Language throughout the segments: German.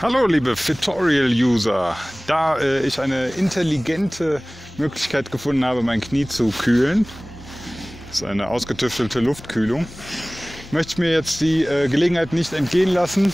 Hallo liebe Fitorial-User, da äh, ich eine intelligente Möglichkeit gefunden habe, mein Knie zu kühlen, das ist eine ausgetüftelte Luftkühlung, möchte ich mir jetzt die äh, Gelegenheit nicht entgehen lassen,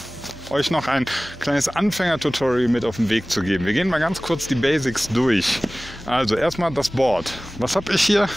euch noch ein kleines Anfänger-Tutorial mit auf den Weg zu geben. Wir gehen mal ganz kurz die Basics durch. Also erstmal das Board. Was habe ich hier?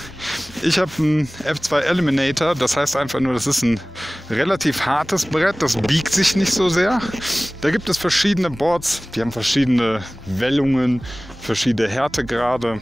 Ich habe einen F2 Eliminator, das heißt einfach nur, das ist ein relativ hartes Brett, das biegt sich nicht so sehr. Da gibt es verschiedene Boards, die haben verschiedene Wellungen, verschiedene Härtegrade.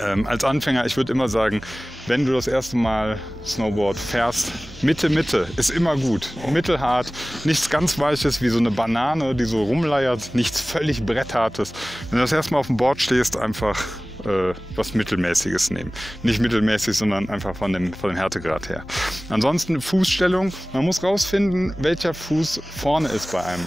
Ähm, als Anfänger, ich würde immer sagen, wenn du das erste Mal Snowboard fährst, Mitte, Mitte ist immer gut. Mittelhart, nichts ganz Weiches wie so eine Banane, die so rumleiert, nichts völlig Bretthartes. Wenn du das erste Mal auf dem Board stehst, einfach äh, was Mittelmäßiges nehmen. Nicht mittelmäßig, sondern einfach von dem, von dem Härtegrad her. Ansonsten Fußstellung, man muss rausfinden, welcher Fuß vorne ist bei einem.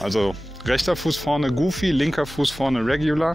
Also rechter Fuß vorne Goofy, linker Fuß vorne Regular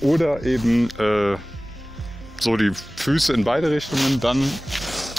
oder eben äh, so die Füße in beide Richtungen, dann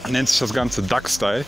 nennt sich das Ganze Duck-Style.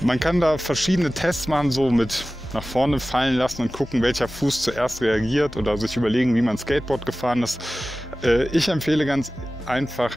Man kann da verschiedene Tests machen, so mit nach vorne fallen lassen und gucken, welcher Fuß zuerst reagiert oder sich überlegen, wie man Skateboard gefahren ist. Äh, ich empfehle ganz einfach,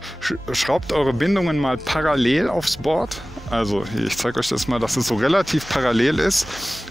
schraubt eure Bindungen mal parallel aufs Board. Also ich zeige euch das mal, dass es so relativ parallel ist.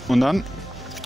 Und dann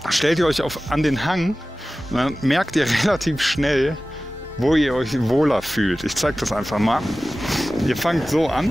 stellt ihr euch auf, an den Hang und dann merkt ihr relativ schnell, wo ihr euch wohler fühlt. Ich zeige das einfach mal. Ihr fangt so an.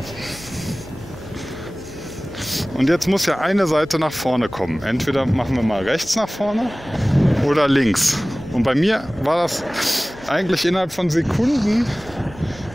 Und jetzt muss ja eine Seite nach vorne kommen. Entweder machen wir mal rechts nach vorne oder links. Und bei mir war das eigentlich innerhalb von Sekunden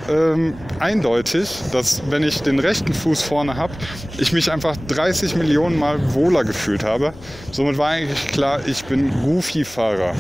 ähm, eindeutig, dass wenn ich den rechten Fuß vorne habe, ich mich einfach 30 Millionen Mal wohler gefühlt habe. Somit war eigentlich klar, ich bin Goofy-Fahrer.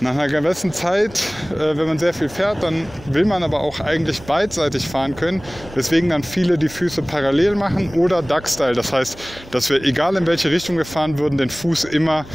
Nach einer gewissen Zeit, äh, wenn man sehr viel fährt, dann will man aber auch eigentlich beidseitig fahren können, weswegen dann viele die Füße parallel machen oder Duck-Style. Das heißt, dass wir, egal in welche Richtung wir fahren würden, den Fuß immer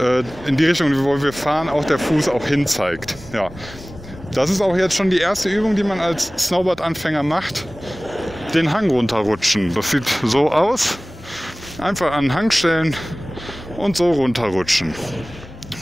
äh, in die Richtung, wo wir fahren, auch der Fuß auch hin zeigt. Ja. Das ist auch jetzt schon die erste Übung, die man als Snowboard-Anfänger macht. Den Hang runterrutschen. Das sieht so aus. Einfach an den Hang stellen und so runterrutschen.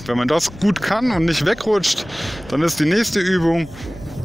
Wenn man das gut kann und nicht wegrutscht, dann ist die nächste Übung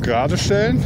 gerade stellen,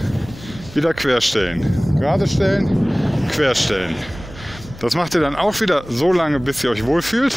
wieder querstellen. Gerade stellen, querstellen. Das macht ihr dann auch wieder so lange, bis ihr euch wohlfühlt.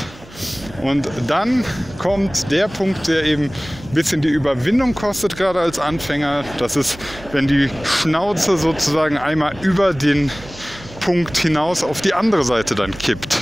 Und dann kommt der Punkt, der eben ein bisschen die Überwindung kostet, gerade als Anfänger. Das ist, wenn die Schnauze sozusagen einmal über den Punkt hinaus auf die andere Seite dann kippt.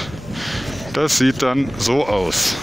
Das sieht dann so aus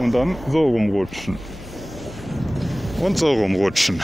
und dann so rumrutschen. Und so rumrutschen.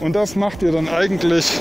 Und das macht ihr dann eigentlich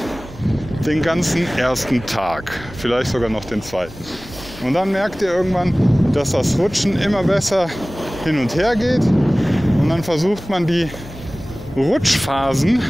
den ganzen ersten Tag, vielleicht sogar noch den zweiten. Und dann merkt ihr irgendwann, dass das Rutschen immer besser hin und her geht. Und dann versucht man die Rutschphasen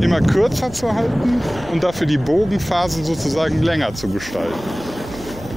immer kürzer zu halten und dafür die Bogenphasen sozusagen länger zu gestalten.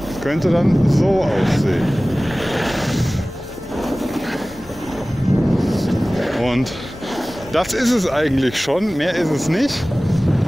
Das könnte dann so aussehen. Und das ist es eigentlich schon, mehr ist es nicht.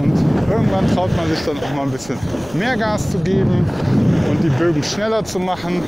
Und irgendwann traut man sich dann auch mal ein bisschen mehr Gas zu geben und die Bögen schneller zu machen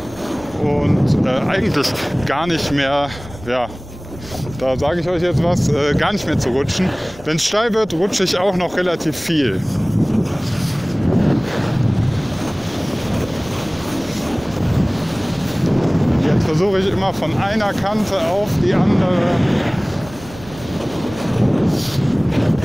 und äh, eigentlich gar nicht mehr, ja, da sage ich euch jetzt was, äh, gar nicht mehr zu rutschen. Wenn es steil wird, rutsche ich auch noch relativ viel. Jetzt versuche ich immer von einer Kante auf die andere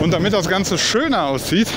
und damit das Ganze schöner aussieht,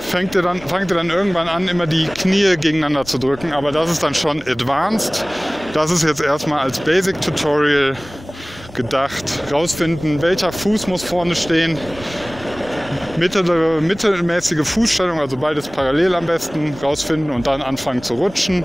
fängt ihr, dann, fängt ihr dann irgendwann an, immer die Knie gegeneinander zu drücken. Aber das ist dann schon advanced. Das ist jetzt erstmal als Basic Tutorial gedacht. Rausfinden, welcher Fuß muss vorne stehen. Mittlere, mittelmäßige Fußstellung, also beides parallel am besten, rausfinden und dann anfangen zu rutschen.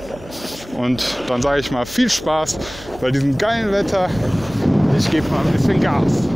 Und dann sage ich mal viel Spaß bei diesem geilen Wetter. Ich gebe mal ein bisschen Gas.